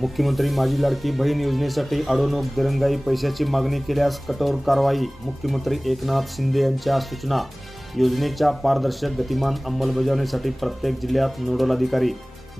मुख्यमंत्री माझी लाडकी बहीण योजनेसाठी अडवणूक दिरंगाई पैशाची मागणी केल्यास कठोर कारवाई मुख्यमंत्री एकनाथ शिंदे यांच्या सूचना. योजनेच्या पारदर्शक गतिमान अंमलबजावणीसाठी प्रत्येक जिल्ह्यात नोडल अधिकारी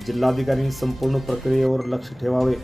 जिल्हाधिकारी संपूर्ण प्रक्रियेवर लक्ष ठेवावे.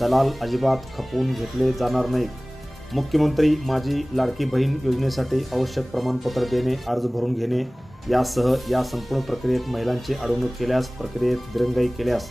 दलाल अजिबात खपवून घेतले जाणार नाहीत. मुख्यमंत्री माझी लाडकी बहीण योजनेसाठी आवश्यक प्रमाणपत्र देणे अर्ज भरून घेणे यासह या संपूर्ण प्रक्रियेत महिलांची अडवणूक केल्यास प्रक्रियेत दिरंगाई केल्यास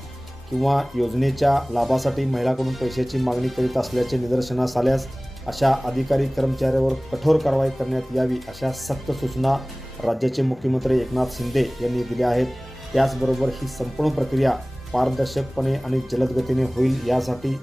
किंवा योजनेच्या लाभासाठी महिलाकडून पैशाची मागणी करीत असल्याचे निदर्शनास आल्यास अशा अधिकारी कर्मचाऱ्यावर कठोर कारवाई करण्यात यावी अशा सक्त सूचना राज्याचे मुख्यमंत्री एकनाथ शिंदे यांनी दिल्या आहेत. त्याचबरोबर ही संपूर्ण प्रक्रिया पारदर्शकपणे आणि जलदगतीने होईल यासाठी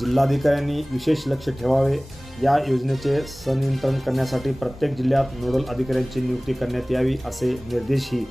जिल्हाधिकाऱ्यांनी विशेष लक्ष ठेवावे. या योजनेचे सनियंत्रण करण्यासाठी प्रत्येक जिल्ह्यात नोडल अधिकाऱ्यांची नियुक्ती करण्यात यावी असे निर्देशही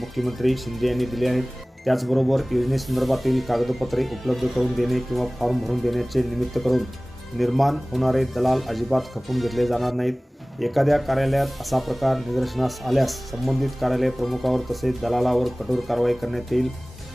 मुख्यमंत्री शिंदे यांनी दिले आहेत. त्याचबरोबर योजनेसंदर्भातील कागदपत्रे उपलब्ध करून देणे किंवा फॉर्म भरून देण्याचे निमित्त करून निर्माण होणारे दलाल अजिबात खपून घेतले जाणार नाहीत. एखाद्या कार्यालयात असा प्रकार निदर्शनास आल्यास संबंधित कार्यालय प्रमुखावर तसेच दलालावर कठोर कारवाई करण्यात येईल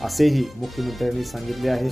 असेही मुख्यमंत्र्यांनी सांगितले आहे.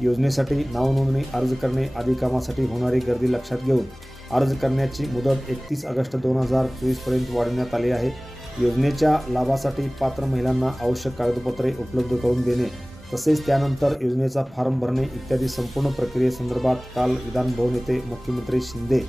योजनेसाठी नावनोंदणी अर्ज करणे आदी कामासाठी होणारी गर्दी लक्षात घेऊन अर्ज करण्याची मुदत एकतीस ऑगस्ट दोन हजार चोवीसपर्यंत वाढवण्यात आली आहे. योजनेच्या लाभासाठी पात्र महिलांना आवश्यक कागदपत्रे उपलब्ध करून देणे तसेच त्यानंतर योजनेचा फॉर्म भरणे इत्यादी संपूर्ण प्रक्रियेसंदर्भात काल विधानभवन येथे मुख्यमंत्री शिंदे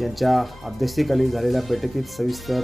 यांच्या अध्यक्षतेखाली झालेल्या बैठकीत सविस्तर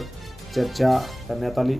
चर्चा करण्यात आली.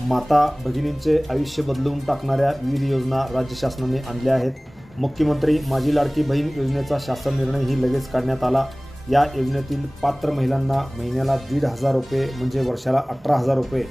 माता भगिनींचे आयुष्य बदलवून टाकणाऱ्या विविध योजना राज्य शासनाने आणल्या आहेत. मुख्यमंत्री माझी लाडकी बहीण योजनेचा शासन निर्णयही लगेच काढण्यात आला. या योजनेतील पात्र महिलांना महिन्याला दीड हजार रुपये म्हणजे वर्षाला अठरा हजार रुपये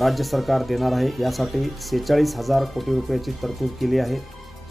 राज्य सरकार देणार आहे. यासाठी सेहेचाळीस हजार कोटी रुपयाची तरतूद केली आहे.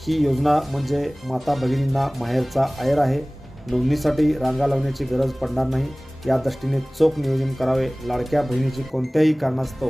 ही योजना म्हणजे माता भगिनींना माहेरचा आयर आहे. नोंदणीसाठी रांगा लावण्याची गरज पडणार नाही. या दृष्टीने चोख नियोजन करावे. लाडक्या बहिणीची कोणत्याही कारणास्तव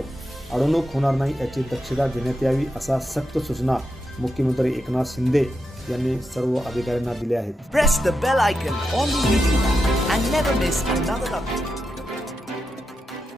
अडवणूक होणार नाही याची दक्षता घेण्यात यावी असा सक्त सूचना मुख्यमंत्री एकनाथ शिंदे यांनी सर्व अधिकाऱ्यांना दिले आहेत.